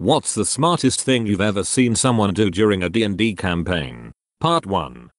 What's the smartest thing you've ever seen someone do during a D&D campaign? Part 1.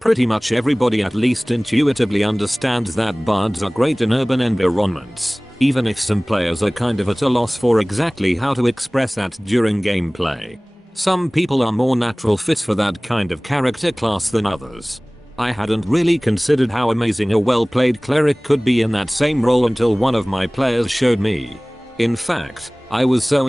Pretty much everybody at least intuitively understands that bards are great in urban environments, even if some players are kind of at a loss for exactly how to express that during gameplay. Some people are more natural fits for that kind of character class than others. I hadn't really considered how amazing a well played cleric could be in that same role until one of my players showed me. In fact, I was so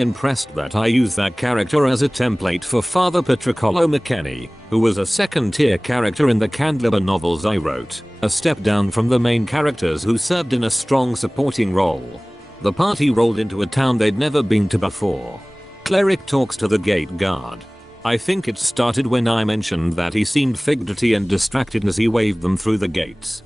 impressed that I used that character as a template for Father Patricolo McKenny, who was a second tier character in the Candleber novels I wrote, a step down from the main characters who served in a strong supporting role. The party rolled into a town they'd never been to before. Cleric talks to the gate guard. I think it started when I mentioned that he seemed fidgety and distracted as he waved them through the gates.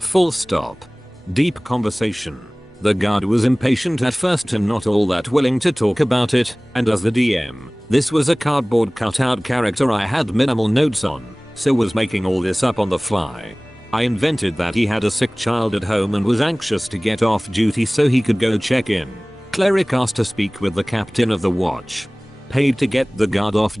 Full stop. Deep conversation. The guard was impatient at first and not all that willing to talk about it, and as the DM, this was a cardboard cutout character I had minimal notes on, so was making all this up on the fly. I invented that he had a sick child at home and was anxious to get off duty so he could go check in. Cleric asked to speak with the captain of the watch. Paid to get the guard off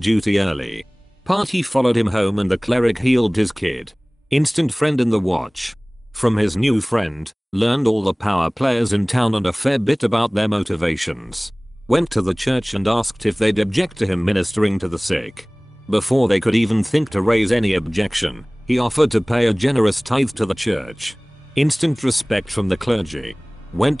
duty early. Party followed him home and the cleric healed his kid. Instant friend in the watch. From his new friend, learned all the power players in town and a fair bit about their motivations. Went to the church and asked if they'd object to him ministering to the sick. Before they could even think to raise any objection, he offered to pay a generous tithe to the church. Instant respect from the clergy. Went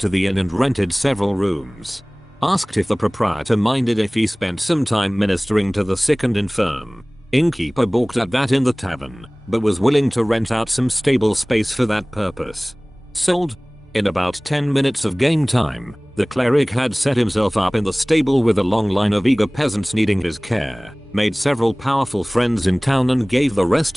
to the inn and rented several rooms. Asked if the proprietor minded if he spent some time ministering to the sick and infirm. Innkeeper balked at that in the tavern, but was willing to rent out some stable space for that purpose. Sold. In about 10 minutes of game time, the cleric had set himself up in the stable with a long line of eager peasants needing his care, made several powerful friends in town and gave the rest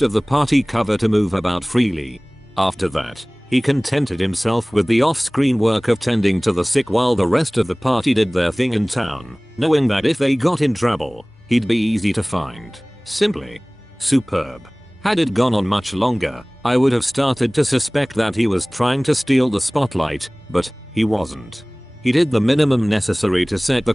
of the party cover to move about freely. After that, he contented himself with the off-screen work of tending to the sick while the rest of the party did their thing in town, knowing that if they got in trouble, he'd be easy to find. Simply superb. Had it gone on much longer, I would have started to suspect that he was trying to steal the spotlight, but he wasn't. He did the minimum necessary to set the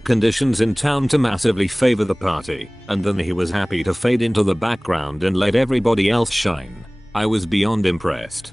conditions in town to massively favor the party, and then he was happy to fade into the background and let everybody else shine. I was beyond impressed.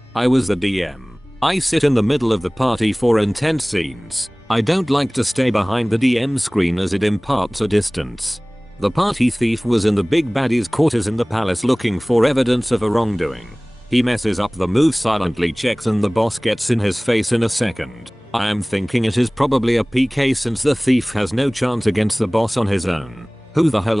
I was the DM. I sit in the middle of the party for intense scenes. I don't like to stay behind the DM screen as it imparts a distance. The party thief was in the big baddie's quarters in the palace looking for evidence of a wrongdoing. He messes up the move silently checks and the boss gets in his face in a second. I am thinking it is probably a PK since the thief has no chance against the boss on his own. Who the hell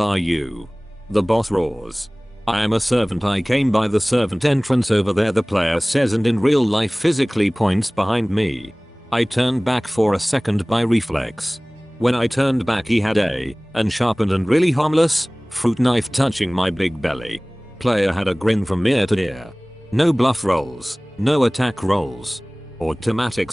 are you? The boss roars. I am a servant I came by the servant entrance over there the player says and in real life physically points behind me. I turn back for a second by reflex. When I turned back he had a, unsharpened and really harmless, fruit knife touching my big belly. Player had a grin from ear to ear. No bluff rolls, no attack rolls. Automatic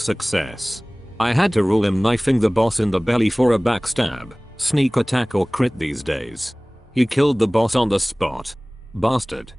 success. I had to rule him knifing the boss in the belly for a backstab, sneak attack or crit these days. He killed the boss on the spot. Bastard.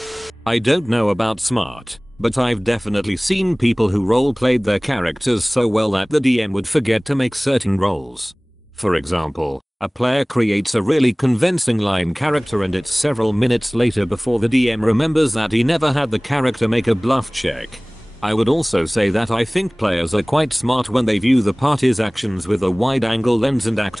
I don't know about smart, but I've definitely seen people who role-played their characters so well that the DM would forget to make certain rolls. For example, a player creates a really convincing line character and it's several minutes later before the DM remembers that he never had the character make a bluff check. I would also say that I think players are quite smart when they view the party's actions with a wide angle lens and act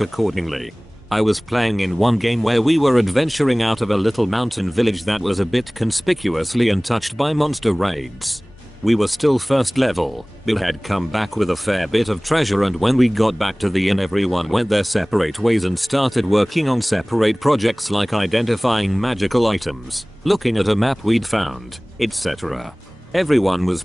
accordingly. I was playing in one game where we were adventuring out of a little mountain village that was a bit conspicuously untouched by monster raids. We were still first level, but had come back with a fair bit of treasure and when we got back to the inn everyone went their separate ways and started working on separate projects like identifying magical items, looking at a map we'd found, etc. Everyone was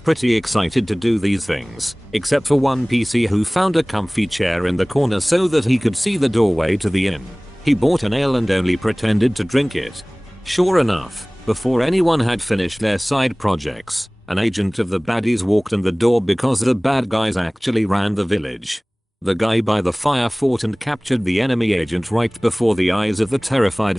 pretty excited to do these things, except for one PC who found a comfy chair in the corner so that he could see the doorway to the inn. He bought an ale and only pretended to drink it. Sure enough, before anyone had finished their side projects, an agent of the baddies walked in the door because the bad guys actually ran the village. The guy by the fire fought and captured the enemy agent right before the eyes of the terrified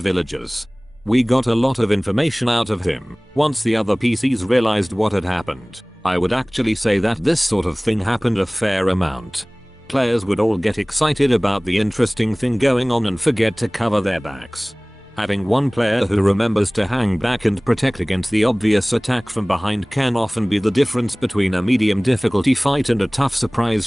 villagers. We got a lot of information out of him once the other PCs realized what had happened. I would actually say that this sort of thing happened a fair amount. players would all get excited about the interesting thing going on and forget to cover their backs. Having one player who remembers to hang back and protect against the obvious attack from behind can often be the difference between a medium difficulty fight and a tough surprise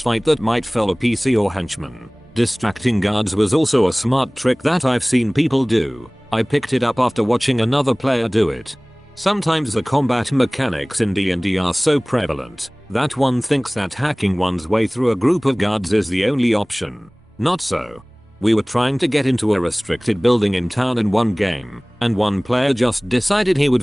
fight that might fell a PC or henchman. Distracting guards was also a smart trick that I've seen people do. I picked it up after watching another player do it. Sometimes the combat mechanics in D&D are so prevalent that one thinks that hacking one's way through a group of guards is the only option. Not so. We were trying to get into a restricted building in town in one game, and one player just decided he would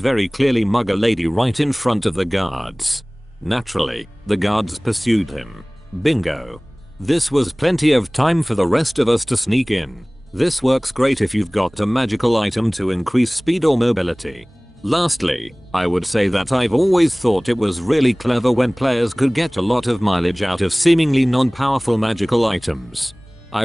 very clearly mug a lady right in front of the guards. Naturally, the guards pursued him. Bingo. This was plenty of time for the rest of us to sneak in. This works great if you've got a magical item to increase speed or mobility. Lastly, I would say that I've always thought it was really clever when players could get a lot of mileage out of seemingly non-powerful magical items. I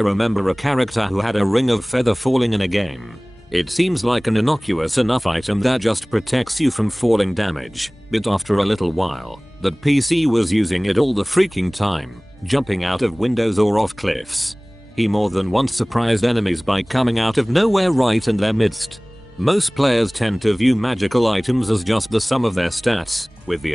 remember a character who had a ring of feather falling in a game. It seems like an innocuous enough item that just protects you from falling damage, but after a little while, that PC was using it all the freaking time, jumping out of windows or off cliffs. He more than once surprised enemies by coming out of nowhere right in their midst. Most players tend to view magical items as just the sum of their stats, with the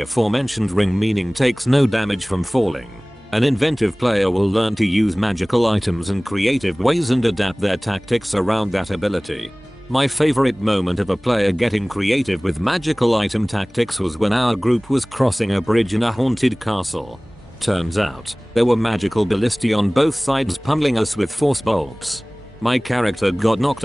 aforementioned ring meaning takes no damage from falling. An inventive player will learn to use magical items in creative ways and adapt their tactics around that ability. My favorite moment of a player getting creative with magical item tactics was when our group was crossing a bridge in a haunted castle. Turns out, there were magical ballistae on both sides pummeling us with force bolts. My character got knocked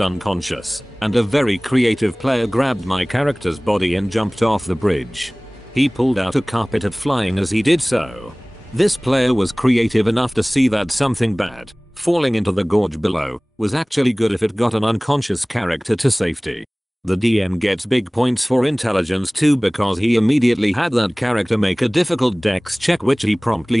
unconscious, and a very creative player grabbed my character's body and jumped off the bridge. He pulled out a carpet of flying as he did so, this player was creative enough to see that something bad, falling into the gorge below, was actually good if it got an unconscious character to safety. The DM gets big points for intelligence too because he immediately had that character make a difficult dex check which he promptly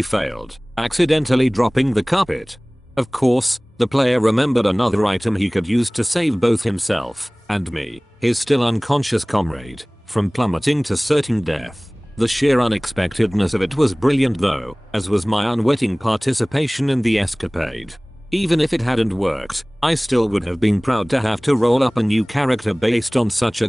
failed, accidentally dropping the carpet. Of course, the player remembered another item he could use to save both himself and me, his still unconscious comrade, from plummeting to certain death. The sheer unexpectedness of it was brilliant though, as was my unwitting participation in the escapade. Even if it hadn't worked, I still would have been proud to have to roll up a new character based on such a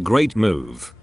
great move.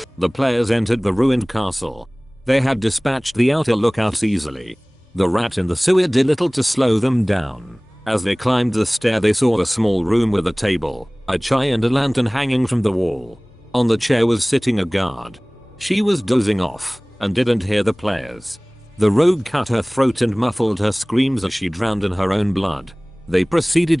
The players entered the ruined castle. They had dispatched the outer lookouts easily. The rat in the sewer did little to slow them down. As they climbed the stair they saw a small room with a table, a chai and a lantern hanging from the wall. On the chair was sitting a guard, she was dozing off and didn't hear the players. The rogue cut her throat and muffled her screams as she drowned in her own blood. They proceeded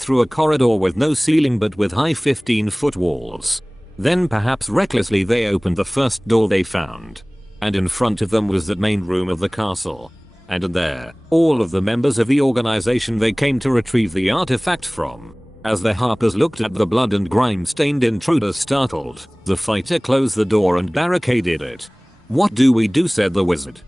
through a corridor with no ceiling but with high 15 foot walls. Then perhaps recklessly they opened the first door they found. And in front of them was the main room of the castle. And in there, all of the members of the organization they came to retrieve the artifact from. As the Harpers looked at the blood and grime stained intruder startled, the fighter closed the door and barricaded it. What do we do said the wizard.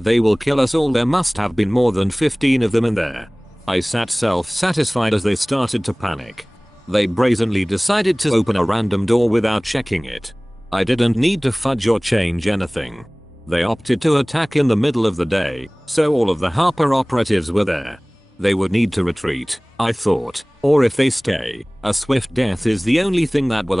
They will kill us all there must have been more than 15 of them in there. I sat self-satisfied as they started to panic. They brazenly decided to open a random door without checking it. I didn't need to fudge or change anything. They opted to attack in the middle of the day, so all of the Harper operatives were there. They would need to retreat, I thought, or if they stay, a swift death is the only thing that will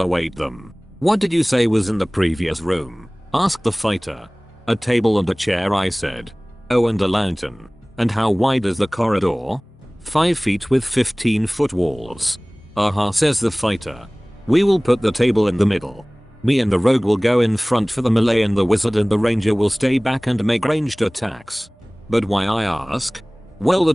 await them. What did you say was in the previous room? Asked the fighter. A table and a chair I said. Oh and a lantern. And how wide is the corridor? 5 feet with 15 foot walls. Aha says the fighter. We will put the table in the middle. Me and the rogue will go in front for the melee and the wizard and the ranger will stay back and make ranged attacks. But why I ask? Well the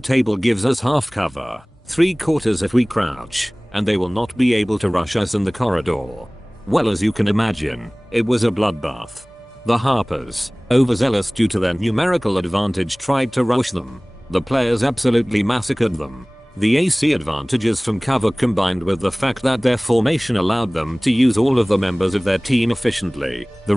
table gives us half cover. Three quarters if we crouch, and they will not be able to rush us in the corridor. Well as you can imagine, it was a bloodbath. The Harpers, overzealous due to their numerical advantage tried to rush them. The players absolutely massacred them, the AC advantages from cover combined with the fact that their formation allowed them to use all of the members of their team efficiently. The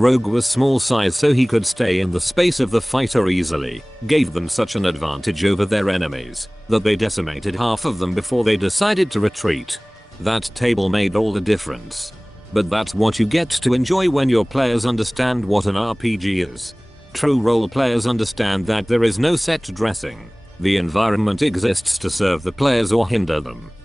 rogue was small size so he could stay in the space of the fighter easily, gave them such an advantage over their enemies that they decimated half of them before they decided to retreat. That table made all the difference. But that's what you get to enjoy when your players understand what an RPG is. True role players understand that there is no set dressing. The environment exists to serve the players or hinder them,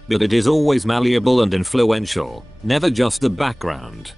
but it is always malleable and influential, never just the background.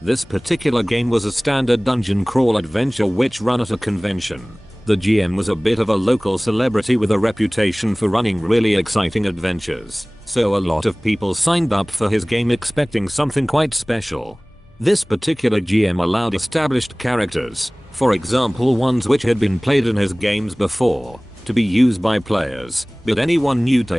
This particular game was a standard dungeon crawl adventure which run at a convention. The GM was a bit of a local celebrity with a reputation for running really exciting adventures, so a lot of people signed up for his game expecting something quite special. This particular GM allowed established characters, for example ones which had been played in his games before, to be used by players, but anyone new to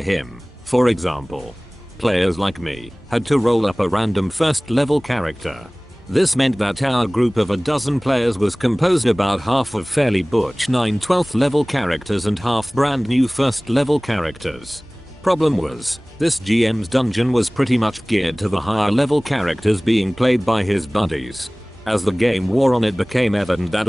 him, for example, players like me, had to roll up a random first level character. This meant that our group of a dozen players was composed about half of fairly butch 9 12th level characters and half brand new first level characters. Problem was, this GM's dungeon was pretty much geared to the higher level characters being played by his buddies. As the game wore on it became evident that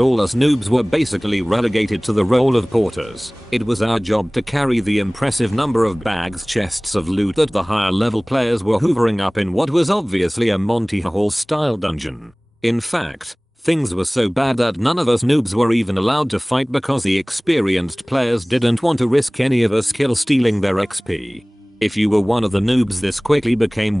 all us noobs were basically relegated to the role of porters. It was our job to carry the impressive number of bags chests of loot that the higher level players were hoovering up in what was obviously a Monty Hall style dungeon. In fact, things were so bad that none of us noobs were even allowed to fight because the experienced players didn't want to risk any of us kill stealing their XP. If you were one of the noobs this quickly became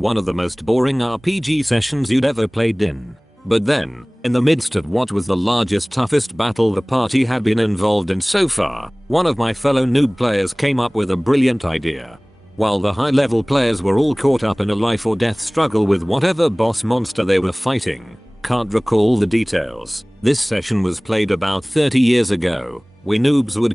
one of the most boring RPG sessions you'd ever played in. But then, in the midst of what was the largest toughest battle the party had been involved in so far, one of my fellow noob players came up with a brilliant idea. While the high level players were all caught up in a life or death struggle with whatever boss monster they were fighting, can't recall the details, this session was played about 30 years ago, we noobs would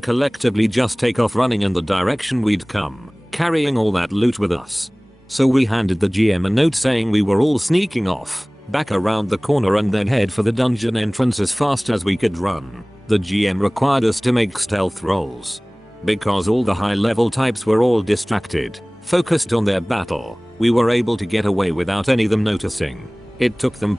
collectively just take off running in the direction we'd come, carrying all that loot with us. So we handed the GM a note saying we were all sneaking off, back around the corner and then head for the dungeon entrance as fast as we could run. The GM required us to make stealth rolls. Because all the high level types were all distracted, focused on their battle, we were able to get away without any of them noticing. It took them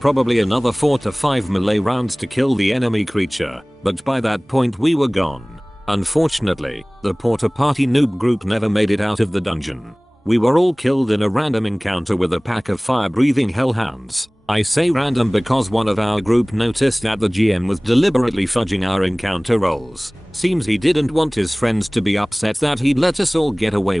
probably another 4 to 5 melee rounds to kill the enemy creature, but by that point we were gone. Unfortunately, the Porter Party noob group never made it out of the dungeon. We were all killed in a random encounter with a pack of fire-breathing hellhounds. I say random because one of our group noticed that the GM was deliberately fudging our encounter rolls. Seems he didn't want his friends to be upset that he'd let us all get away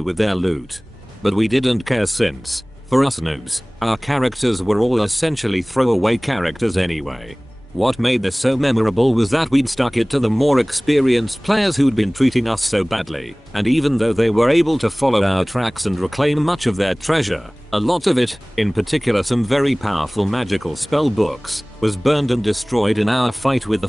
with their loot. But we didn't care since, for us noobs, our characters were all essentially throwaway characters anyway. What made this so memorable was that we'd stuck it to the more experienced players who'd been treating us so badly, and even though they were able to follow our tracks and reclaim much of their treasure, a lot of it, in particular some very powerful magical spell books, was burned and destroyed in our fight with the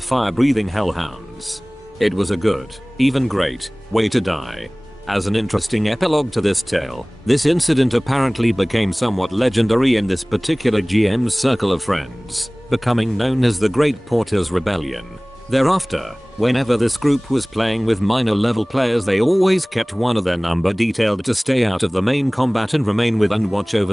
fire-breathing hellhounds. It was a good, even great, way to die. As an interesting epilogue to this tale, this incident apparently became somewhat legendary in this particular GM's circle of friends becoming known as the Great Porters Rebellion. Thereafter, whenever this group was playing with minor level players they always kept one of their number detailed to stay out of the main combat and remain with and watch over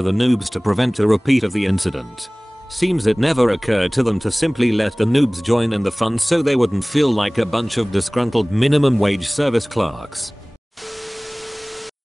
the noobs to prevent a repeat of the incident. Seems it never occurred to them to simply let the noobs join in the fun so they wouldn't feel like a bunch of disgruntled minimum wage service clerks.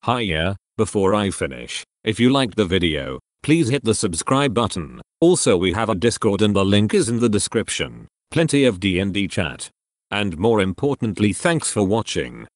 Hiya, before I finish, if you liked the video, please hit the subscribe button. Also we have a discord and the link is in the description. Plenty of D&D chat. And more importantly thanks for watching.